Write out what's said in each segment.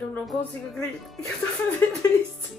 Eu não consigo acreditar que eu tô fazendo isso.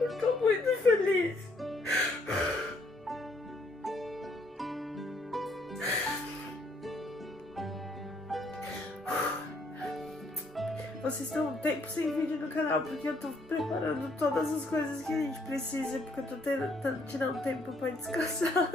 Eu tô muito feliz. Vocês estão um tempo sem vídeo no canal porque eu tô preparando todas as coisas que a gente precisa, porque eu tô tentando tirar um tempo pra descansar.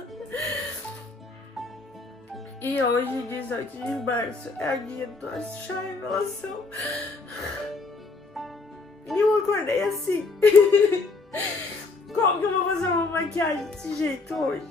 E hoje, 18 de março, é o dia do chá revelação. E eu acordei assim. Como que eu vou fazer uma maquiagem desse jeito hoje?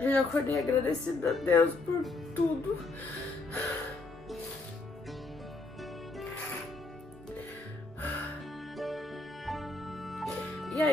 Eu acordei agradecendo a Deus por tudo.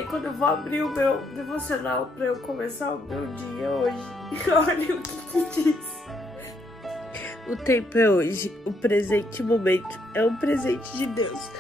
Quando eu vou abrir o meu devocional pra eu começar o meu dia hoje, olha o que, que diz. O tempo é hoje, o presente momento é um presente de Deus.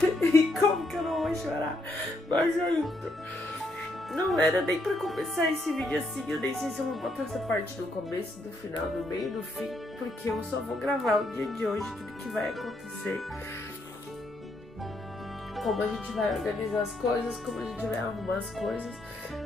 E como que eu não vou chorar? Mas ainda. Não era nem pra começar esse vídeo assim, eu nem sei se eu vou botar essa parte no começo, no final, no meio, no fim, porque eu só vou gravar o dia de hoje, tudo que vai acontecer como a gente vai organizar as coisas, como a gente vai arrumar as coisas.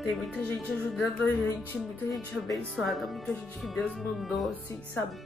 Tem muita gente ajudando a gente, muita gente abençoada, muita gente que Deus mandou, assim, sabe?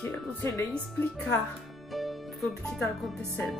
Que eu não sei nem explicar tudo que tá acontecendo.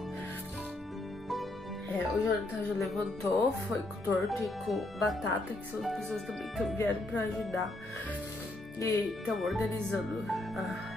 É, o Jonathan já levantou, foi com torto e com batata, que são as pessoas também que vieram pra ajudar. E estão organizando a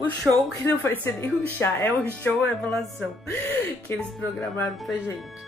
o show, que não vai ser nem um chá, é o show revelação que eles programaram pra gente.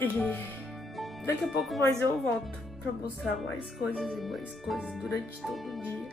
E daqui a pouco mais eu volto pra mostrar mais coisas e mais coisas durante todo o dia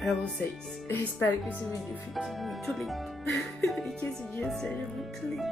pra vocês. Eu espero que esse vídeo fique muito lindo e que esse dia seja muito lindo.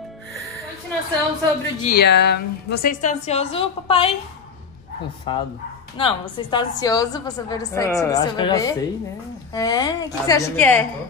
Continuação sobre o dia. Você está ansioso, papai? Cansado. Não, você está ansioso para saber o sexo Ah, do acho seu que eu já bebê? sei, né? É? O que, que você acha que é?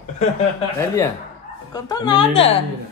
Né, Lia? Contou nada. menina.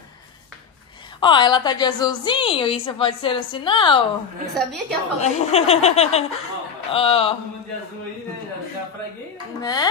Ó, ela tá de azulzinho, isso pode ser um sinal. Eu sabia que ia falar isso. Ó, Todo mundo de azul aí, né? Já, já fraguei, né? né?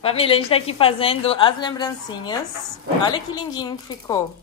Família, a gente tá aqui fazendo as lembrancinhas. Olha que lindinho que ficou.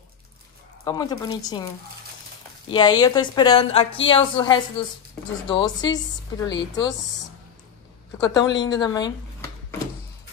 Ficou muito bonitinho. E aí eu tô esperando. Aqui é os- o resto dos, dos doces, pirulitos. Ficou tão lindo também.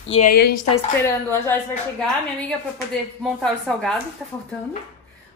E aí a gente tá esperando. A Joyce vai chegar, minha amiga, pra poder montar o salgado que tá faltando.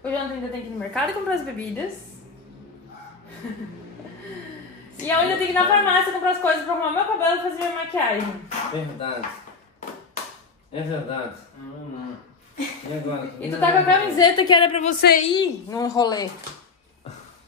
O Jonathan ainda tem que ir no mercado e comprar as bebidas. E eu ainda tenho que ir na farmácia comprar as coisas pra arrumar meu cabelo e fazer minha maquiagem. Verdade. É verdade. E agora? E tu tá com a camiseta que era pra você ir num rolê.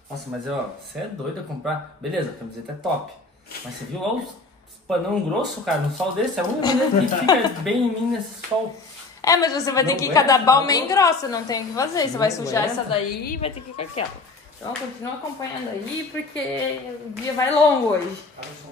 Nossa, mas ó, você é doido a comprar. Beleza, a camiseta é top. Mas você viu lá os panão grosso, cara, no sol desse? É a única coisa que fica bem em mim nesse sol. É, mas você vai ter Não que ir aguenta, com a da Balmain não grossa, não tem o que fazer. Você vai Não sujar aguenta. essa daí e vai ter que ir com aquela. Então continua acompanhando aí, porque o dia vai longo hoje.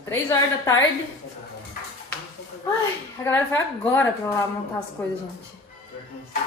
Três horas da tarde. Ai, a galera foi agora pra lá montar as coisas, gente.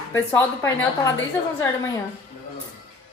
O pessoal do painel tá lá desde as 11 horas da manhã.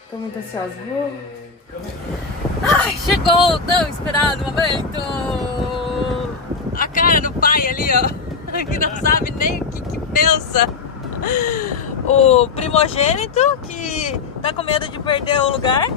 Tô muito ansiosa. Ai, chegou o tão esperado momento! A cara do pai ali, ó, que não sabe nem o que, que pensa. O primogênito que tá com medo de perder o lugar.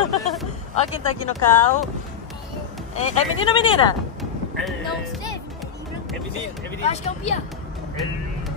Olha quem tá aqui no carro. É, é menino ou menina? Não esteve? É menino, é Eu acho que é o Pia.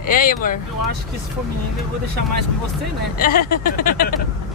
E aí, amor? Eu acho que se for menino eu vou deixar mais com você, né?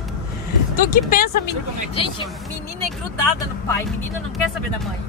Tu que pensa, menina? como é Gente, menina é grudada no pai. Menina não quer saber da mãe.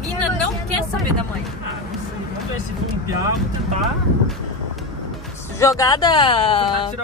Menina não quer saber da mãe. Ah, não sei. Se vou tentar. Jogada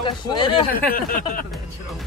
o cachoeira.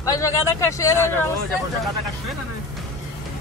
Vai jogar da cachoeira Ah, já vou, já vou jogar na cachoeira, né?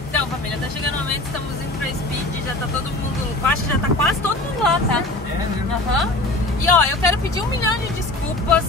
Então, família, tá chegando o momento, estamos indo pra Speed, já tá todo mundo, acho que já tá quase todo mundo lá, tá? É, né? Aham. E ó, eu quero pedir um milhão de desculpas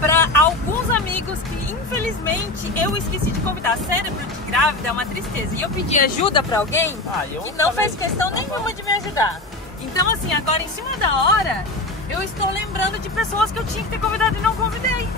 pra alguns amigos que infelizmente eu esqueci de convidar. Cérebro de grávida é uma tristeza. E eu pedi ajuda pra alguém Ah, que não fez questão nenhuma de me ajudar. Então, assim, agora em cima da hora, eu estou lembrando de pessoas que eu tinha que ter convidado e não convidei.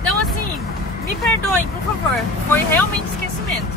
Então, assim, me perdoem, por favor. Foi realmente esquecimento.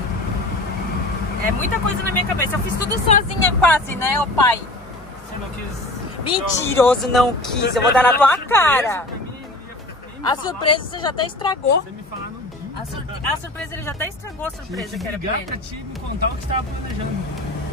É muita coisa na minha cabeça. Eu fiz tudo sozinha quase, né, ô pai? Você não quis. Mentiroso, não quis. Eu vou dar na tua cara. A surpresa você já até estragou. Você me dia. A, sur- a surpresa ele já até estragou a surpresa que era pra ele. pra ti e me contar o que você tava planejando.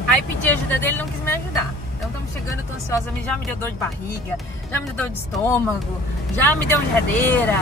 Aí pedi ajuda dele e não quis me ajudar. Então estamos chegando, tô ansiosa, já me deu dor de barriga, já me deu dor de estômago, já me deu enjadeira,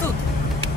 tudo.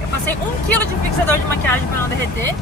Eu passei um quilo de fixador de maquiagem pra não derreter.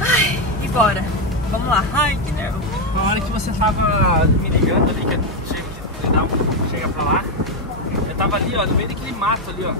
Ai, e bora. Vamos lá. Ai, que nervoso. Na hora que você tava me ligando ali, que chega, que um- chega pra lá, eu tava ali, ó, no meio daquele mato ali, ó.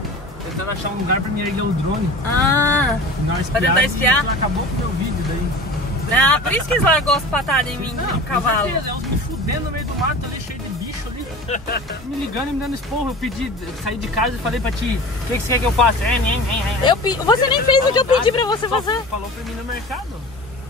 Tentando achar um lugar pra me erguer o drone. Ah, uma Pra tentar espiar? Acabou com o meu vídeo daí. ah, por isso que eles largou as patadas em mim, Não, cavalo. certeza, Eu me fudendo no meio do mato ali, cheio de bicho ali. Me ligando e me dando esporro. Eu pedi, saí de casa e falei pra ti, o que, que você quer que eu faça? É, nem, nem. Eu pe- Você nem fez o que eu pedi pra você fazer. Falou pra mim no mercado.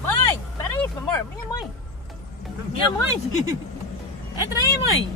Mãe, peraí, meu amor, minha mãe. Minha mãe. Entra aí, mãe.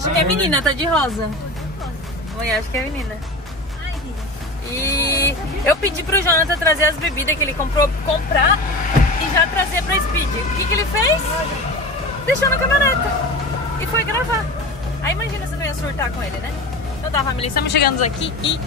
A mãe acha que é menina, tá de rosa. Mãe acha que é menina. E eu pedi pro Jonathan trazer as bebidas que ele comprou, comprar e já trazer pra Speed. O que, que ele fez? Deixou na caminhoneta e foi gravar. Aí imagina se eu não ia surtar com ele, né? Então tá, família, estamos chegando aqui e.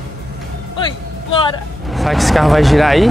Oi, bora! Será que esse carro vai girar aí?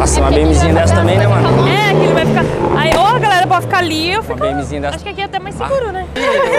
Nossa, uma BMzinha dessa também, né, mano? É, que ele vai ficar. Aí, ou a galera pode ficar ali, eu Uma fico. BMzinha dessa. Acho que aqui é até mais seguro, né?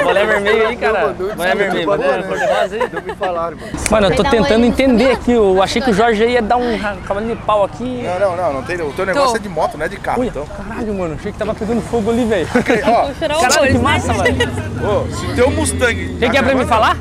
Bolé vermelho aí, cara. Bolé vermelho, aí. Não me falaram, mano. Mano, eu tô tentando entender aqui. Eu achei que o Jorge ia dar um cavalo de pau aqui. Não, não, não, não tem. O teu negócio é de moto, não é de carro. Ui, Então, caralho, mano. Achei que tava pegando fogo ali, velho. o Caralho, que dois, massa, né? mano. ô, se o teu Mustang. Quem que é pra me falar?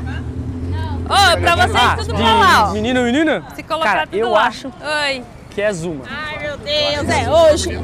Ô, pra vocês tudo falar, ó. menino, menina? Se colocar Cara, tudo eu lá. acho Oi. Que é Zuma. Ai, meu Deus, é hoje.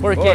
Por quê?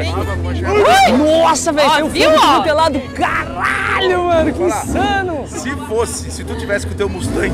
Nossa, velho, tem um viu, fogo ó? pelado. Caralho, mano, que insano. Se fosse, se tu tivesse com o teu Mustang,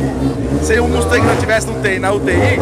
se o Mustang não tivesse no TI, na UTI,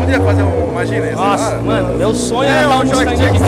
podia fazer um. Imagina isso. Nossa, cara. mano, meu sonho É, era um Mustang aqui.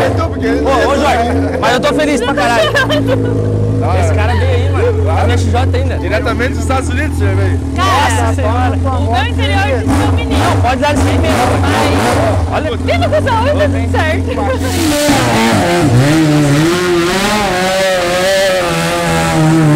Ô, ô, Jorge, mas eu tô feliz pra caralho. Esse cara veio aí, XJ ainda. Diretamente dos Estados Unidos, você veio. Nossa senhora. O meu interior de seu menino. Pode dar isso aí mesmo. Olha. Vindo com saúde, tá tudo certo.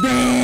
down.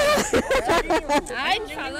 Ai, me falou.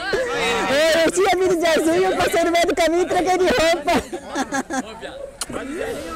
Eu tinha vindo de azul e eu passei no meio do caminho e troquei de roupa.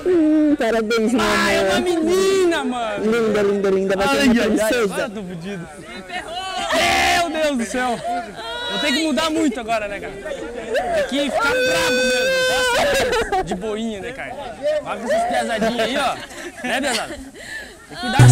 Hum, parabéns, meu É uma menina, mano! Linda, linda, linda. Vai ser Ai, uma ai, ai, tô fudido. Meu Deus do céu! Vou ter que mudar muito agora, né, cara? Tem que ficar brabo mesmo, tá. De boinha, né, cara? Vai com essas pesadinhas aí, ó. Né, pesada? Tem que cuidar.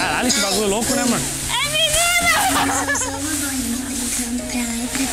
Caralho, que bagulho louco, né, mano?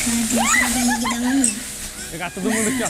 E da mamãe. Pegar todo mundo aqui, ó.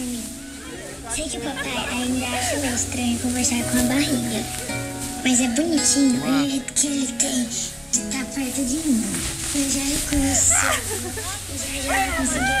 Mim. Sei que o papai ainda acha meio estranho conversar com a barriga. Mas é bonitinho o jeito que ele tem de estar perto de mim. Eu já reconheço. Eu já, já consegui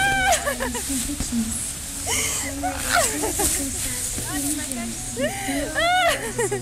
os pouquinhos.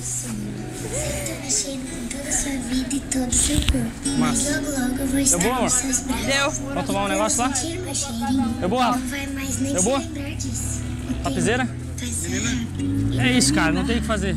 Sinto mexendo com toda a sua vida e todo o seu corpo. Mas logo, logo eu vou estar boa, amor? nos seus braços. Deu. Vamos tomar um negócio lá? Disso. O tempo Tapizeira? passa rápido. É isso, cara. Não tem o que fazer.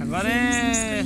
Agora é...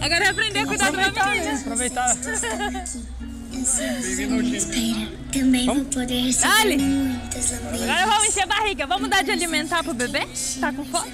Agora é aprender a cuidar do meu menino. Aproveitar. Espera. Também vou poder receber Dale. muitas lambeiras. Agora vamos encher a barriga. Vamos dar de alimentar pro bebê? Tá com fome?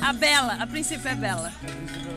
A Bela, a princípio é Bela.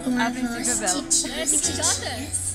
com a A princípio é Bela. de tias e